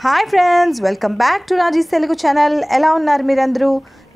Hi friends welcome back to Raji's Telugu channel ఎలా ఉన్నారు మీరందరూ?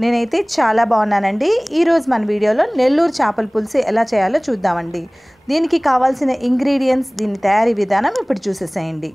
నేనైతే చాలా బాగున్నానండి. ఈరోజు మన వీడియోలో నెల్లూరు చేపల పులుసు ఎలా చేయాలో చూద్దామండి. దీనికి కావాల్సిన ఇంగ్రీడియంట్స్ దీని తయారీ విధానం ఇప్పుడు చూసేసేయండి.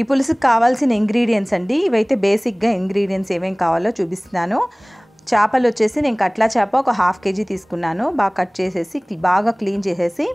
ఈ పులుసుకు కావాల్సిన ఇంగ్రీడియంట్స్ అండి. ఇవైతే బేసిక్గా ఇంగ్రీడియంట్స్ ఏమేమి కావాలో చూపిస్తున్నాను. చేపలు వచ్చేసి నేను కట్లా చేప ఒక హాఫ్ కేజీ తీసుకున్నాను. బాగా కట్ చేసేసి బాగా క్లీన్ చేసేసి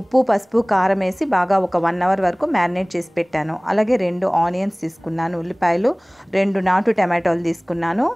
ఉప్పు పసుపు కారం వేసి బాగా ఒక వన్ అవర్ వరకు మ్యారినేట్ చేసి పెట్టాను. అలాగే రెండు ఆనియన్స్ తీసుకున్నాను ఉల్లిపాయలు రెండు నాటు టమాటోలు తీసుకున్నాను.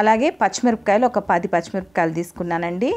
అలాగే పచ్చిమిరపకాయలు ఒక పది పచ్చిమిరపకాయలు తీసుకున్నానండి.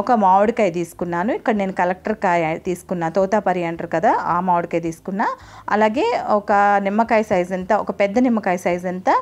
ఒక మామిడికాయ తీసుకున్నాను. ఇక్కడ నేను కలెక్టర్ కాయ తీసుకున్నా తోతాపరి అంటారు కదా ఆ మామిడికాయ తీసుకున్నా. అలాగే ఒక నిమ్మకాయ సైజ్ అంతా ఒక పెద్ద నిమ్మకాయ సైజ్ అంతా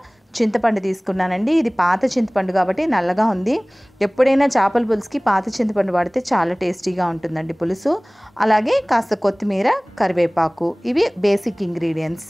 చింతపండు తీసుకున్నానండి. ఇది పాత చింతపండు కాబట్టి నల్లగా ఉంది. ఎప్పుడైనా చేపల పులుసుకి పాత చింతపండు వాడితే చాలా టేస్టీగా ఉంటుందండి పులుసు. అలాగే కాస్త కొత్తిమీర కరివేపాకు. ఇవి బేసిక్ ఇంగ్రీడియంట్స్.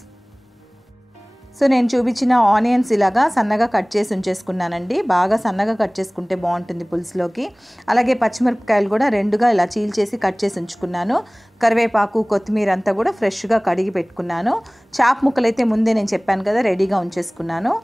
సో నేను చూపించిన ఆనియన్స్ ఇలాగా సన్నగా కట్ చేసి ఉంచేసుకున్నానండి. బాగా సన్నగా కట్ చేసుకుంటే బాగుంటుంది పులుసులోకి. అలాగే పచ్చిమిరపకాయలు కూడా రెండుగా ఇలా చీల్చేసి కట్ చేసి ఉంచుకున్నాను. కరివేపాకు కొత్తిమీర అంతా కూడా ఫ్రెష్గా కడిగి పెట్టుకున్నాను. చాప్ ముక్కలు అయితే ముందే నేను చెప్పాను కదా రెడీగా ఉంచేసుకున్నాను.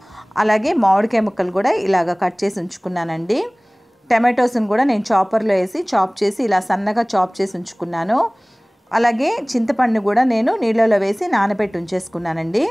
అలాగే మామిడికాయ ముక్కలు కూడా ఇలాగ కట్ చేసి ఉంచుకున్నానండి. టమాటోస్ని కూడా నేను చాపర్లో వేసి చాప్ చేసి ఇలా సన్నగా చాప్ చేసి ఉంచుకున్నాను. అలాగే చింతపండు కూడా నేను నీళ్ళలో వేసి నానబెట్టి ఉంచేసుకున్నానండి.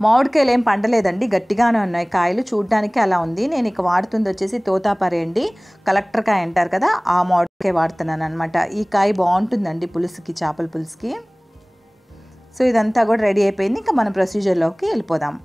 మామిడికాయలు ఏం పండలేదండి. గట్టిగానే ఉన్నాయి కాయలు. చూడడానికి అలా ఉంది. నేను ఇక వాడుతుంది వచ్చేసి తోతాపరి అండి. కలెక్టర్ కాయ అంటారు కదా ఆ మామిడికాయ వాడుతున్నాను అనమాట ఈ కాయ బాగుంటుందండి పులుసుకి చేపల పులుసుకి. సో ఇదంతా కూడా రెడీ అయిపోయింది. ఇంకా మన ప్రొసీజర్లోకి వెళ్ళిపోదాం.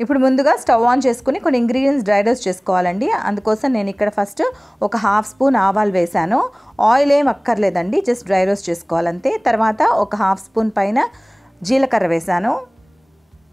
ఇప్పుడు ముందుగా స్టవ్ ఆన్ చేసుకుని కొన్ని ఇంగ్రీడియంట్స్ డ్రై రోస్ట్ చేసుకోవాలండి. అందుకోసం నేను ఇక్కడ ఫస్ట్ ఒక హాఫ్ స్పూన్ ఆవాలు వేశాను. ఆయిల్ ఏం అక్కర్లేదండి. జస్ట్ డ్రై రోస్ట్ చేసుకోవాలంతే. తర్వాత ఒక హాఫ్ స్పూన్ పైన జీలకర్ర వేసాను.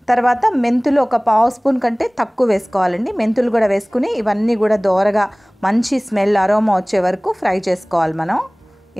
తర్వాత మెంతులు ఒక పావు స్పూన్ కంటే తక్కువ వేసుకోవాలండి. మెంతులు కూడా వేసుకుని ఇవన్నీ కూడా దోరగా మంచి స్మెల్ అరోమా వచ్చే వరకు ఫ్రై చేసుకోవాలి మనం.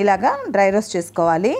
ఇలాగా డ్రై రోస్ట్ చేసుకోవాలి.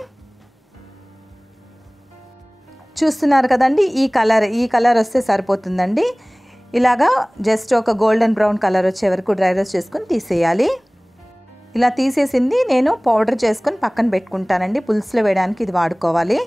చూస్తున్నారు కదండి ఈ కలర్ ఈ కలర్ వస్తే సరిపోతుందండి. ఇలాగా జస్ట్ ఒక గోల్డెన్ బ్రౌన్ కలర్ వచ్చే వరకు డ్రై రోస్ట్ చేసుకుని తీసేయాలి. ఇలా తీసేసింది నేను పౌడర్ చేసుకొని పక్కన పెట్టుకుంటానండి. పులుసులో వేయడానికి ఇది వాడుకోవాలి.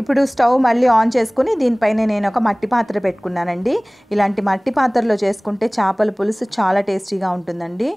ఇప్పుడు స్టవ్ మళ్ళీ ఆన్ చేసుకుని దీనిపైన నేను ఒక మట్టి పాత్ర పెట్టుకున్నానండి. ఇలాంటి మట్టి పాత్రలో చేసుకుంటే చేపల పులుసు చాలా టేస్టీగా ఉంటుందండి.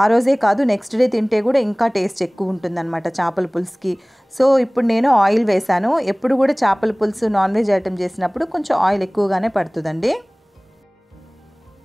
ఆ రోజే కాదు నెక్స్ట్ డే తింటే కూడా ఇంకా టేస్ట్ ఎక్కువ ఉంటుందన్నమాట చేపల పులుసుకి. సో ఇప్పుడు నేను ఆయిల్ వేశాను. ఎప్పుడు కూడా చేపల పులుసు నాన్ వెజ్ ఐటెం చేసినప్పుడు కొంచెం ఆయిల్ ఎక్కువగానే పడుతుందండి.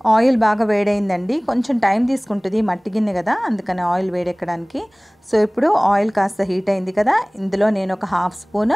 ఆయిల్ బాగా వేడైందండి. కొంచెం టైం తీసుకుంటుంది మట్టి గిన్నె కదా అందుకని ఆయిల్ వేడెక్కడానికి. సో ఇప్పుడు ఆయిల్ కాస్త హీట్ అయింది కదా ఇందులో నేను ఒక హాఫ్ స్పూన్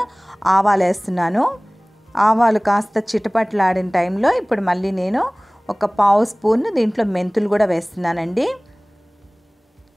ఆవాలు వేస్తున్నాను. ఆవాలు కాస్త చిటపట్లాడిన టైంలో ఇప్పుడు మళ్ళీ నేను ఒక పావు స్పూన్ దీంట్లో మెంతులు కూడా వేస్తున్నానండి.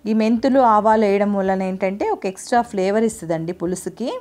ఈ మెంతులు ఆవాలు వేయడం వలన ఏంటంటే ఒక ఎక్స్ట్రా ఫ్లేవర్ ఇస్తుందండి పులుసుకి.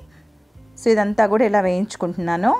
సో ఇదంతా కూడా ఇలా వేయించుకుంటున్నాను.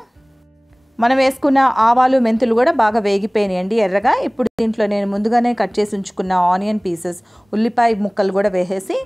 మనం వేసుకున్న ఆవాలు మెంతులు కూడా బాగా వేగిపోయినాయండి ఎర్రగా. ఇప్పుడు దీంట్లో నేను ముందుగానే కట్ చేసి ఉంచుకున్న ఆనియన్ పీసెస్ ఉల్లిపాయ ముక్కలు కూడా వేసేసి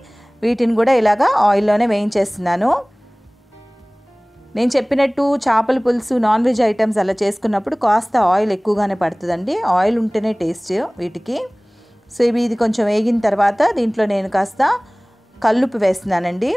వీటిని కూడా ఇలాగా ఆయిల్లోనే వేయించేస్తున్నాను. నేను చెప్పినట్టు చేపల పులుసు నాన్ వెజ్ ఐటమ్స్ అలా చేసుకున్నప్పుడు కాస్త ఆయిల్ ఎక్కువగానే పడుతుందండి. ఆయిల్ ఉంటేనే టేస్ట్ వీటికి. సో ఇవి ఇది కొంచెం వేగిన తర్వాత దీంట్లో నేను కాస్త కల్లుపు వేస్తున్నానండి.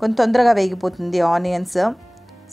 కొంచెం తొందరగా వేగిపోతుంది ఆనియన్స్.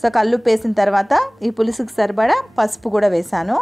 సో కల్లుప్పు పేసిన తర్వాత ఈ పులుసుకి సరిపడా పసుపు కూడా వేసాను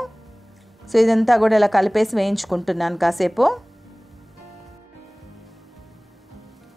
సో ఇదంతా కూడా ఇలా కలిపేసి వేయించుకుంటున్నాను కాసేపు.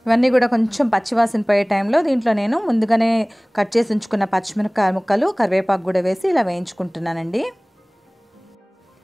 ఇవన్నీ కూడా కొంచెం పచ్చివాసన పోయే టైంలో దీంట్లో నేను ముందుగానే కట్ చేసి ఉంచుకున్న పచ్చిమిరపకాయ ముక్కలు కరివేపాకు కూడా వేసి ఇలా వేయించుకుంటున్నానండి.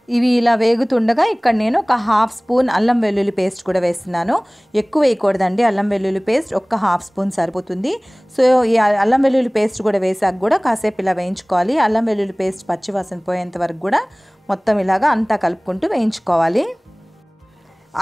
ఇవి ఇలా వేగుతుండగా ఇక్కడ నేను ఒక హాఫ్ స్పూన్ అల్లం వెల్లుల్లి పేస్ట్ కూడా వేస్తున్నాను. ఎక్కువ వేయకూడదండి. అల్లం వెల్లుల్లి పేస్ట్ ఒక్క హాఫ్ స్పూన్ సరిపోతుంది. సో ఈ అల్లం వెల్లుల్లి పేస్ట్ కూడా వేసాక కూడా కాసేపు ఇలా వేయించుకోవాలి. అల్లం వెల్లుల్లి పేస్ట్ పచ్చివాసన పోయేంత వరకు కూడా మొత్తం ఇలాగా అంతా కలుపుకుంటూ వేయించుకోవాలి.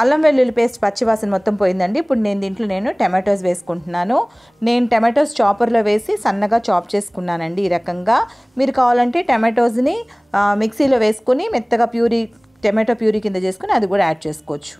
అల్లం వెల్లుల్లి పేస్ట్ పచ్చివాసన మొత్తం పోయిందండి. ఇప్పుడు నేను దీంట్లో నేను టమాటోస్ వేసుకుంటున్నాను. నేను టమాటోస్ చాపర్లో వేసి సన్నగా చాప్ చేసుకున్నానండి ఈ రకంగా. మీరు కావాలంటే టమాటోస్ని మిక్సీలో వేసుకుని మెత్తగా ప్యూరీ టమాటో ప్యూరీ కింద చేసుకుని అది కూడా యాడ్ చేసుకోవచ్చు.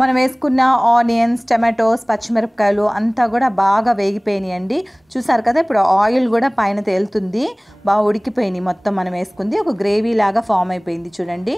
మనం వేసుకున్న ఆనియన్స్ టమాటోస్ పచ్చిమిరపకాయలు అంతా కూడా బాగా వేగిపోయినాయండి. చూసారు కదా ఇప్పుడు ఆయిల్ కూడా పైన తేలుతుంది. బాగా ఉడికిపోయినాయి మొత్తం మనం వేసుకుంది. ఒక గ్రేవీ లాగా ఫామ్ అయిపోయింది చూడండి.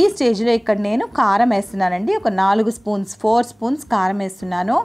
ఈ స్టేజ్లో ఇక్కడ నేను కారం వేస్తున్నానండి. ఒక నాలుగు స్పూన్స్ ఫోర్ స్పూన్స్ కారం వేస్తున్నాను.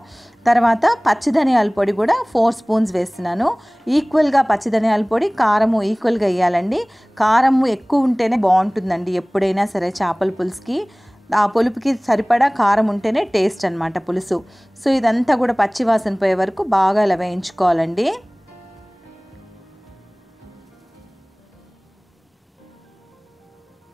తర్వాత పచ్చిధనియాల పొడి కూడా ఫోర్ స్పూన్స్ వేస్తున్నాను. ఈక్వల్గా పచ్చిధనియాల పొడి కారము ఈక్వల్గా వేయాలండి. కారము ఎక్కువ ఉంటేనే బాగుంటుందండి ఎప్పుడైనా సరే చేపల పులుసుకి. ఆ పులుపుకి సరిపడా కారం ఉంటేనే టేస్ట్ అనమాట పులుసు. సో ఇదంతా కూడా పచ్చివాసన పోయే వరకు బాగా అలా వేయించుకోవాలండి.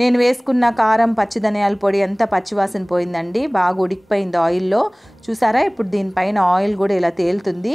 నేను వేసుకున్న కారం పచ్చిధనియాల పొడి అంతా పచ్చివాసన పోయిందండి. బాగా ఉడికిపోయింది ఆయిల్లో. చూసారా? ఇప్పుడు దీనిపైన ఆయిల్ కూడా ఇలా తేలుతుంది.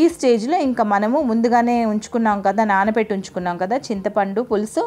ఈ స్టేజ్లో ఇంకా మనము ముందుగానే ఉంచుకున్నాం కదా నానబెట్టి ఉంచుకున్నాం కదా చింతపండు పులుసు.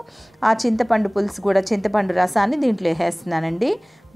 ఆ చింతపండు పులుసు కూడా చింతపండు రసాన్ని దీంట్లో వేసేస్తున్నానండి.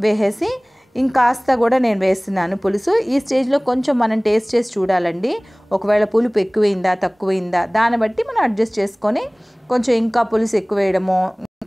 వేసేసి ఇంకాస్త కూడా నేను వేస్తున్నాను పులుసు. ఈ స్టేజ్లో కొంచెం మనం టేస్ట్ చేసి చూడాలండి. ఒకవేళ పులుపు ఎక్కువైందా తక్కువైందా దాన్ని బట్టి మనం అడ్జస్ట్ చేసుకొని కొంచెం ఇంకా పులుసు ఎక్కువ వేయడమో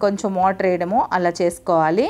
కొంచెం వాటర్ వేయడము అలా చేసుకోవాలి.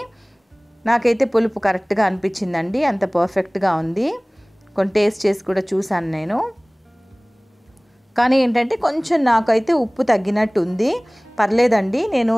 నాకైతే పులుపు కరెక్ట్గా అనిపించిందండి. అంత పర్ఫెక్ట్గా ఉంది. కొన్ని టేస్ట్ చేసి కూడా చూశాను నేను. కానీ ఏంటంటే కొంచెం నాకైతే ఉప్పు తగ్గినట్టు ఉంది. పర్లేదండి. నేను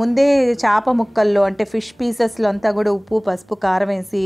ముందే చేప ముక్కల్లో అంటే ఫిష్ పీసెస్లో అంతా కూడా ఉప్పు పసుపు కారం వేసి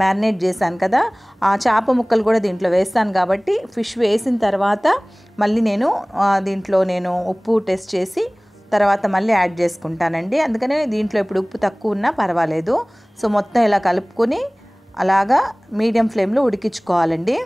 మ్యారినేట్ చేశాను కదా. ఆ చేప ముక్కలు కూడా దీంట్లో వేస్తాను కాబట్టి ఫిష్ వేసిన తర్వాత మళ్ళీ నేను దీంట్లో నేను ఉప్పు టెస్ట్ చేసి తర్వాత మళ్ళీ యాడ్ చేసుకుంటానండి. అందుకనే దీంట్లో ఇప్పుడు ఉప్పు తక్కువ ఉన్నా పర్వాలేదు. సో మొత్తం ఇలా కలుపుకొని అలాగా మీడియం ఫ్లేమ్లో ఉడికించుకోవాలండి.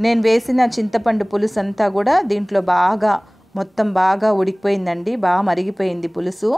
నేను వేసిన చింతపండు పులుసు అంతా కూడా దీంట్లో బాగా మొత్తం బాగా ఉడికిపోయిందండి. బాగా మరిగిపోయింది పులుసు.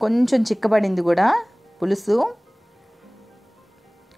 కొంచెం చిక్కబడింది కూడా పులుసు.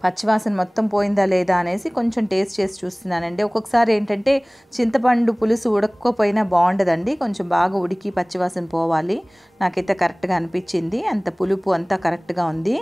పచ్చివాసన మొత్తం పోయిందా లేదా అనేసి కొంచెం టేస్ట్ చేసి చూస్తున్నానండి. ఒక్కొక్కసారి ఏంటంటే చింతపండు పులుసు ఉడకపోయినా బాగుండదండి. కొంచెం బాగా ఉడికి పచ్చివాసన పోవాలి. నాకైతే కరెక్ట్గా అనిపించింది. అంత పులుపు అంతా కరెక్ట్గా ఉంది.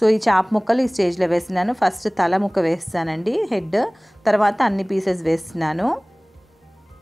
సో ఈ చాప ముక్కలు ఈ స్టేజ్లో వేస్తున్నాను. ఫస్ట్ తల ముక్క వేస్తానండి హెడ్. తర్వాత అన్ని పీసెస్ వేస్తున్నాను.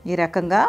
ఈ రకంగా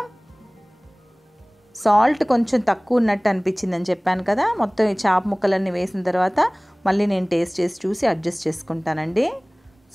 సాల్ట్ కొంచెం తక్కువ ఉన్నట్టు అనిపించిందని చెప్పాను కదా. మొత్తం ఈ చాప ముక్కలన్నీ వేసిన తర్వాత మళ్ళీ నేను టేస్ట్ చేసి చూసి అడ్జస్ట్ చేసుకుంటానండి.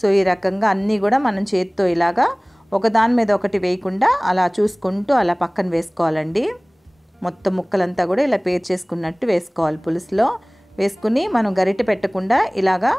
సో ఈ రకంగా అన్నీ కూడా మనం చేతితో ఇలాగా ఒకదాని మీద ఒకటి వేయకుండా అలా చూసుకుంటూ అలా పక్కన వేసుకోవాలండి. మొత్తం ముక్కలంతా కూడా ఇలా పేర్ చేసుకున్నట్టు వేసుకోవాలి పులుసులో. వేసుకుని మనం గరిటె పెట్టకుండా ఇలాగా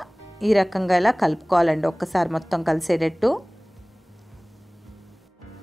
ఈ రకంగా ఇలా కలుపుకోవాలండి. ఒక్కసారి మొత్తం కలిసేటట్టు.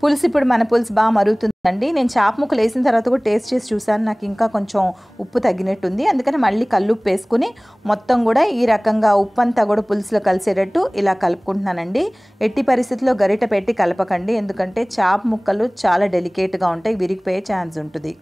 పులుసు ఇప్పుడు మన పులుసు బాగా మరుగుతుందండి. నేను చాప ముక్కలు వేసిన తర్వాత కూడా టేస్ట్ చేసి చూసాను నాకు ఇంకా కొంచెం ఉప్పు తగ్గినట్టుంది. అందుకని మళ్ళీ కల్లుప్పు వేసుకుని మొత్తం కూడా ఈ రకంగా ఉప్పు అంతా కూడా పులుసులో కలిసేటట్టు ఇలా కలుపుకుంటున్నానండి. ఎట్టి పరిస్థితుల్లో గరిట పెట్టి కలపకండి. ఎందుకంటే చాప ముక్కలు చాలా డెలికేట్గా ఉంటాయి. విరిగిపోయే ఛాన్స్ ఉంటుంది.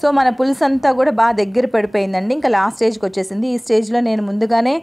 సో మన పులుసు అంతా కూడా బాగా దగ్గర పడిపోయిందండి. ఇంకా లాస్ట్ స్టేజ్కి వచ్చేసింది. ఈ స్టేజ్లో నేను ముందుగానే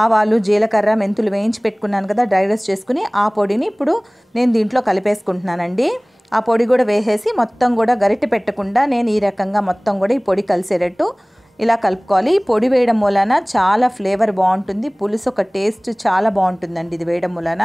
ఆవాలు జీలకర్ర మెంతులు వేయించి పెట్టుకున్నాను కదా డ్రై రోస్ట్ చేసుకుని ఆ పొడిని ఇప్పుడు నేను దీంట్లో కలిపేసుకుంటున్నానండి. ఆ పొడి కూడా వేసేసి మొత్తం కూడా గరిటె పెట్టకుండా నేను ఈ రకంగా మొత్తం కూడా ఈ పొడి కలిసేటట్టు ఇలా కలుపుకోవాలి. ఈ పొడి వేయడం వలన చాలా ఫ్లేవర్ బాగుంటుంది. పులుసు ఒక టేస్ట్ చాలా బాగుంటుందండి ఇది వేయడం వలన.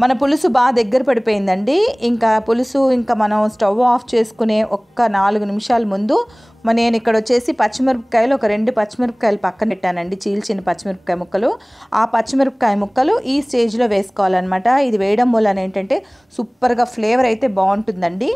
మన పులుసు బాగా దగ్గర పడిపోయిందండి. ఇంకా పులుసు ఇంకా మనం స్టవ్ ఆఫ్ చేసుకునే ఒక్క నాలుగు నిమిషాల ముందు మరి నేను ఇక్కడ వచ్చేసి పచ్చిమిరపకాయలు ఒక రెండు పచ్చిమిరపకాయలు పక్కన పెట్టానండి చీల్చిన పచ్చిమిరపకాయ ముక్కలు. ఆ పచ్చిమిరపకాయ ముక్కలు ఈ స్టేజ్లో వేసుకోవాలన్నమాట. ఇది వేయడం వలన ఏంటంటే సూపర్గా ఫ్లేవర్ అయితే బాగుంటుందండి.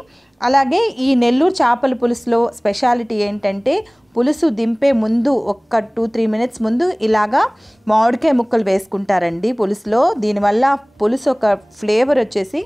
అలాగే ఈ నెల్లూరు చేపల పులుసులో స్పెషాలిటీ ఏంటంటే పులుసు దింపే ముందు ఒక్క టూ త్రీ మినిట్స్ ముందు ఇలాగా మామిడికాయ ముక్కలు వేసుకుంటారండి పులుసులో. దీనివల్ల పులుసు ఒక ఫ్లేవర్ వచ్చేసి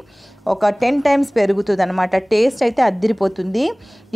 ఒక టెన్ టైమ్స్ పెరుగుతుంది అనమాట టేస్ట్ అయితే అద్దిరిపోతుంది.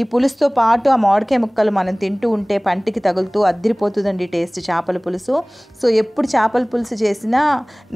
ఈ పులుసుతో పాటు ఆ మామిడికాయ ముక్కలు మనం తింటూ ఉంటే పంటికి తగులుతూ అద్దిరిపోతుందండి టేస్ట్ చేపల పులుసు. సో ఎప్పుడు చేపల పులుసు చేసినా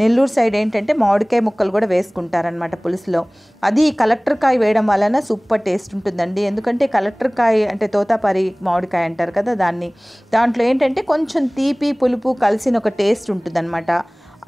నెల్లూరు సైడ్ ఏంటంటే మామిడికాయ ముక్కలు కూడా వేసుకుంటారనమాట పులుసులో. అది కలెక్టర్ కాయ వేయడం వలన సూపర్ టేస్ట్ ఉంటుందండి. ఎందుకంటే కలెక్టర్ కాయ అంటే తోతాపరి మామిడికాయ అంటారు కదా దాన్ని. దాంట్లో ఏంటంటే కొంచెం తీపి పులుపు కలిసిన ఒక టేస్ట్ ఉంటుందన్నమాట.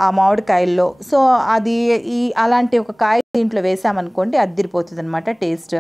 ఆ మామిడికాయల్లో సో అది ఈ అలాంటి ఒక కాయ దీంట్లో వేసామనుకోండి అద్దిరిపోతుంది అనమాట టేస్ట్.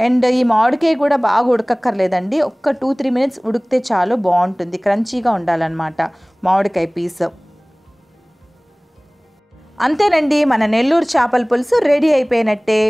అండ్ ఈ మామిడికాయ కూడా బాగా ఉడకక్కర్లేదండి. ఒక్క టూ త్రీ మినిట్స్ ఉడికితే చాలు బాగుంటుంది. క్రంచీగా ఉండాలన్నమాట మామిడికాయ పీస్. అంతేనండి మన నెల్లూరు చేపల పులుసు రెడీ అయిపోయినట్టే.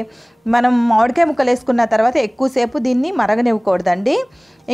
మనం మామిడికాయ ముక్కలు వేసుకున్న తర్వాత ఎక్కువసేపు దీన్ని మరగనివ్వకూడదండి.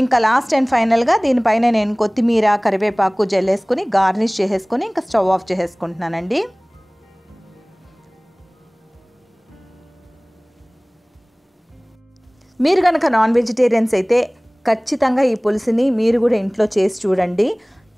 ఇంకా లాస్ట్ అండ్ ఫైనల్గా దీనిపైన నేను కొత్తిమీర కరివేపాకు జల్లేసుకుని గార్నిష్ చేసేసుకుని ఇంకా స్టవ్ ఆఫ్ చేసేసుకుంటున్నానండి. మీరు కనుక నాన్ వెజిటేరియన్స్ అయితే ఖచ్చితంగా ఈ పులుసుని మీరు కూడా ఇంట్లో చేసి చూడండి.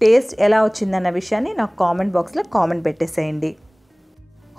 టేస్ట్ ఎలా వచ్చిందన్న విషయాన్ని నాకు కామెంట్ బాక్స్లో కామెంట్ పెట్టేసేయండి.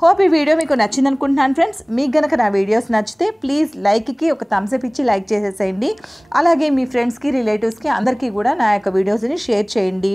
హోప్ ఈ వీడియో మీకు నచ్చింది అనుకుంటున్నాను ఫ్రెండ్స్ మీకు గనక నా వీడియోస్ నచ్చితే ప్లీజ్ లైక్కి ఒక థమ్స్అప్ ఇచ్చి లైక్ చేసేసేయండి. అలాగే మీ ఫ్రెండ్స్కి రిలేటివ్స్కి అందరికీ కూడా నా యొక్క వీడియోస్ని షేర్ చేయండి.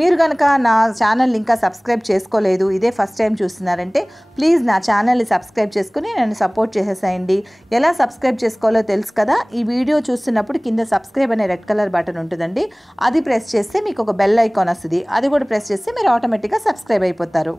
మీరు కనుక నా ఛానల్ ఇంకా సబ్స్క్రైబ్ చేసుకోలేదు ఇదే ఫస్ట్ టైం చూస్తున్నారంటే ప్లీజ్ నా ఛానల్ని సబ్స్క్రైబ్ చేసుకుని నన్ను సపోర్ట్ చేసేసేయండి. ఎలా సబ్స్క్రైబ్ చేసుకోవాలో తెలుసు కదా? ఈ వీడియో చూస్తున్నప్పుడు కింద సబ్స్క్రైబ్ అనే రెడ్ కలర్ బటన్ ఉంటుందండి. అది ప్రెస్ చేస్తే మీకు ఒక బెల్ ఐకాన్ వస్తుంది. అది కూడా ప్రెస్ చేస్తే మీరు ఆటోమేటిక్గా సబ్స్క్రైబ్ అయిపోతారు.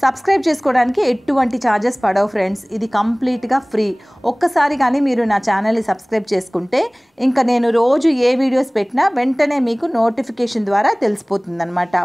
సబ్స్క్రైబ్ చేసుకోవడానికి ఎటువంటి ఛార్జెస్ పడవు ఫ్రెండ్స్ ఇది కంప్లీట్గా ఫ్రీ ఒక్కసారి కానీ మీరు నా ఛానల్ని సబ్స్క్రైబ్ చేసుకుంటే ఇంకా నేను రోజు ఏ వీడియోస్ పెట్టినా వెంటనే మీకు నోటిఫికేషన్ ద్వారా తెలిసిపోతుందనమాట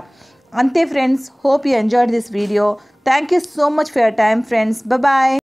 అంతే friends hope you enjoyed this video thank you so much for your time friends bye